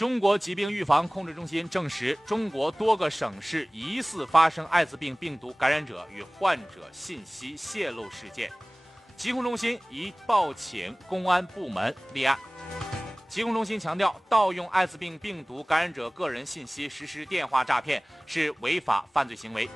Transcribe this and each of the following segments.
中国疾病预防控制中心证实，中国多个省市疑似发生艾滋病病毒感染者与患者信息泄露事件，疾控中心已报请公安部门立案。疾控中心强调，盗用艾滋病病毒感染者个人信息实施电话诈骗是违法犯罪行为。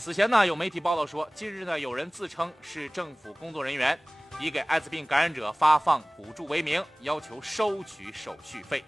此前呢，有媒体报道说，近日呢，有人自称是政府工作人员。以给艾滋病感染者发放补助为名，要求收取手续费。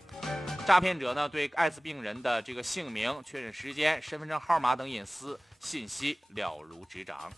诈骗者呢，对艾滋病人的这个姓名、确诊时间、身份证号码等隐私信息了如指掌。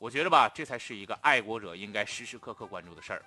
我觉得吧，这才是一个爱国者应该时时刻刻关注的事儿。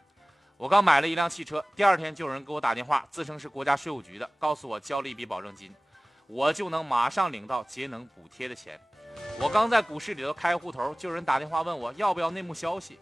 我刚买了一辆汽车，第二天就有人给我打电话，自称是国家税务局的，告诉我交了一笔保证金，我就能马上领到节能补贴的钱。我刚在股市里头开户头，就有人打电话问我要不要内幕消息。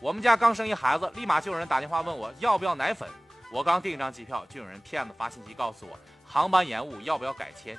我们家刚生一孩子，立马就有人打电话问我要不要奶粉。我刚订一张机票，就有人骗子发信息告诉我航班延误要不要改签。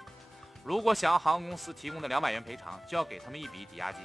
如果想要航空公司提供的两百元赔偿，就要给他们一笔抵押金。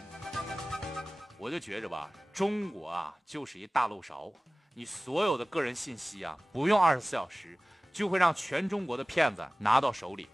我就觉着吧，中国啊就是一大漏勺，你所有的个人信息啊，不用二十四小时，就会让全中国的骗子拿到手里。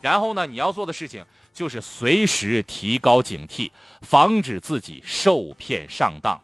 然后呢，你要做的事情就是随时提高警惕，防止自己受骗上当。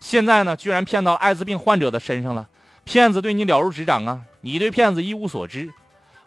现在呢，居然骗到艾滋病患者的身上了，骗子对你了如指掌啊，你对骗子一无所知。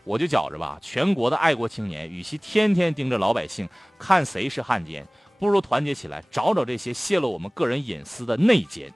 我就觉着吧，全国的爱国青年，与其天天盯着老百姓看谁是汉奸，不如团结起来找找这些泄露我们个人隐私的内奸。